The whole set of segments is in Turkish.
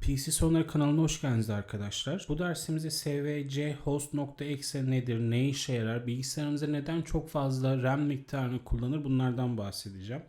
PC Sonları kanalına hoş geldiniz arkadaşlar. Bu dersimizde svc host.exe nedir, ne işe yarar, bilgisayarımızda neden çok fazla RAM miktarını kullanır bunlardan bahsedeceğim.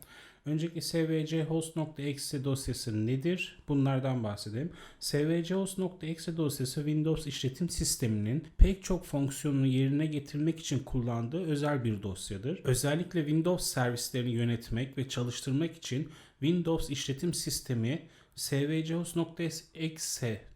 Öncelikle svc host.exe dosyası nedir? Bunlardan bahsedelim. svc host.exe dosyası Windows işletim sisteminin pek çok fonksiyonunu yerine getirmek için kullandığı özel bir dosyadır. Özellikle Windows servislerini yönetmek ve çalıştırmak için Windows işletim sistemi svchost.exe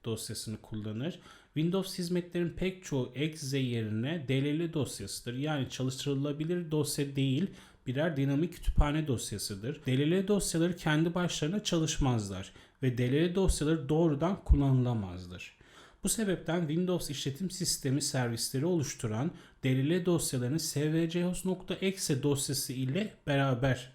dosyasını kullanır. Windows hizmetlerin pek çoğu exe yerine DLL dosyasıdır. Yani çalıştırılabilir dosya değil, birer dinamik kütüphane dosyasıdır. DLL dosyaları kendi başlarına çalışmazlar ve DLL dosyaları doğrudan kullanılamazdır. Bu sebepten Windows işletim sistemi servisleri oluşturan DLL dosyalarını svchost.exe dosyası ile beraber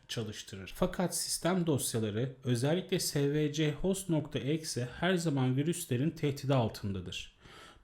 çalıştırır. Fakat sistem dosyaları özellikle svchost.exe her zaman virüslerin tehdidi altındadır.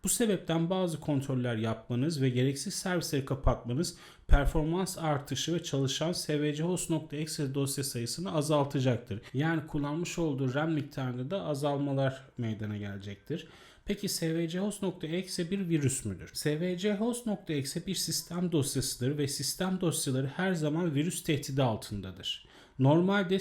Bu sebepten bazı kontroller yapmanız ve gereksiz servisleri kapatmanız performans artışı ve çalışan svchost.exe dosya sayısını azaltacaktır. Yani kullanmış olduğu RAM miktarında da azalmalar meydana gelecektir. Peki svchost.exe bir virüs müdür? svchost.exe bir sistem dosyasıdır ve sistem dosyaları her zaman virüs tehdidi altındadır. Normalde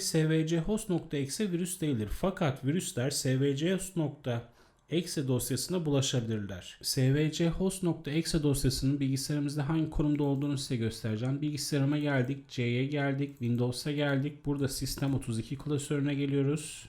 svchost.exe virüs değildir fakat virüsler svchost.exe dosyasına bulaşabilirler. svchost.exe dosyasının bilgisayarımızda hangi konumda olduğunu size göstereceğim. Bilgisayarıma geldik, C'ye geldik, Windows'a geldik. Burada Sistem 32 klasörüne geliyoruz.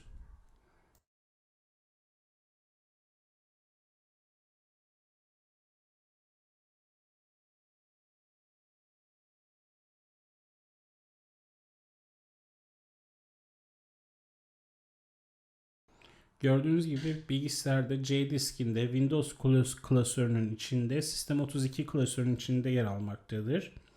Gördüğünüz gibi bilgisayarda C diskinde Windows klasörünün içinde Sistem 32 klasörünün içinde yer almaktadır.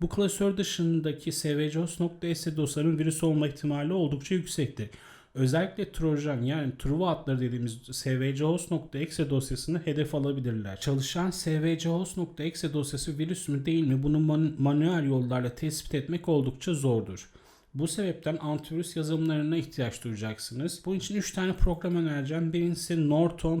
Bu klasör dışındaki svjos.exe dosyaların virüs olma ihtimali oldukça yüksektir. Özellikle Trojan yani Truva adları dediğimiz svchost.exe dosyasını hedef alabilirler. Çalışan svchost.exe dosyası virüs mü değil mi bunu man- manuel yollarla tespit etmek oldukça zordur. Bu sebepten antivirüs yazılımlarına ihtiyaç duyacaksınız. Bunun için 3 tane program önereceğim. Birincisi Norton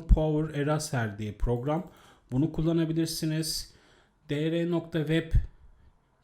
Power Eraser diye program. Bunu kullanabilirsiniz. dr.web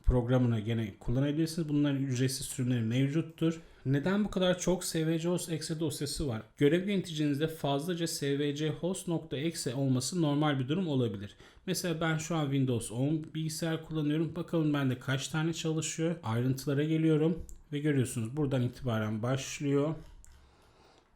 programını gene kullanabilirsiniz. Bunların ücretsiz sürümleri mevcuttur. Neden bu kadar çok svchost exe dosyası var? Görev yöneticinizde fazlaca svchost.exe olması normal bir durum olabilir. Mesela ben şu an Windows 10 bilgisayar kullanıyorum. Bakalım bende kaç tane çalışıyor. Ayrıntılara geliyorum ve görüyorsunuz buradan itibaren başlıyor.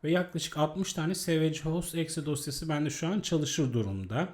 Ve yaklaşık 60 tane svhost exe dosyası bende şu an çalışır durumda.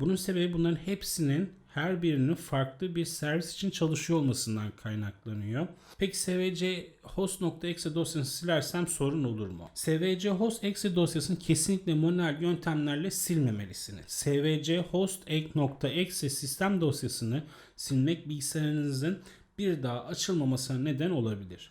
Bunun sebebi bunların hepsinin her birinin farklı bir servis için çalışıyor olmasından kaynaklanıyor. Peki svc host.exe dosyasını silersem sorun olur mu? svc host exe dosyasını kesinlikle manuel yöntemlerle silmemelisiniz. svc host.exe sistem dosyasını silmek bilgisayarınızın bir daha açılmamasına neden olabilir.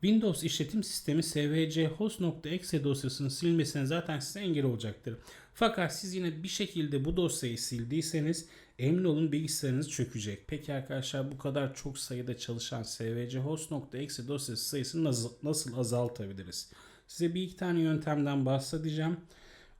Windows işletim sistemi svc host.exe dosyasını silmesine zaten size engel olacaktır. Fakat siz yine bir şekilde bu dosyayı sildiyseniz emin olun bilgisayarınız çökecek. Peki arkadaşlar bu kadar çok sayıda çalışan svc host.exe dosyası sayısını nasıl, nasıl azaltabiliriz? Size bir iki tane yöntemden bahsedeceğim.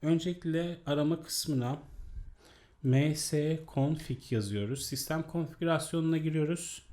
Öncelikle arama kısmına msconfig yazıyoruz. Sistem konfigürasyonuna giriyoruz.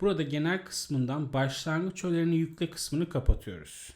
Burada genel kısmından başlangıç öğelerini yükle kısmını kapatıyoruz.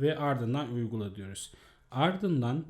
Ve ardından uygula diyoruz. Ardından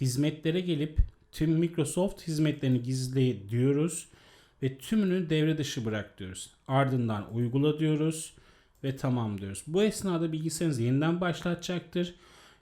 hizmetlere gelip tüm Microsoft hizmetlerini gizle diyoruz ve tümünü devre dışı bırak diyoruz. Ardından uygula diyoruz ve tamam diyoruz. Bu esnada bilgisayarınızı yeniden başlatacaktır.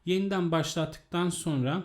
Yeniden başlattıktan sonra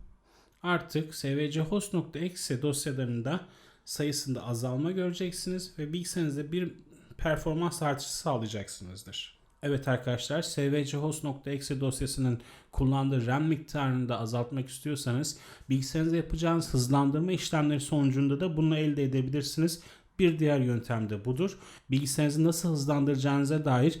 artık svchost.exe dosyalarında sayısında azalma göreceksiniz ve bilgisayarınızda bir performans artışı sağlayacaksınızdır. Evet arkadaşlar svchost.exe dosyasının kullandığı RAM miktarını da azaltmak istiyorsanız bilgisayarınızda yapacağınız hızlandırma işlemleri sonucunda da bunu elde edebilirsiniz. Bir diğer yöntem de budur. Bilgisayarınızı nasıl hızlandıracağınıza dair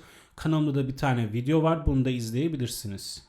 kanalımda da bir tane video var. Bunu da izleyebilirsiniz.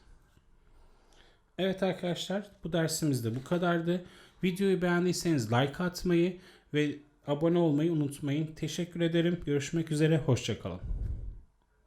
Evet arkadaşlar bu dersimiz de bu kadardı. Videoyu beğendiyseniz like atmayı ve abone olmayı unutmayın. Teşekkür ederim. Görüşmek üzere. Hoşçakalın.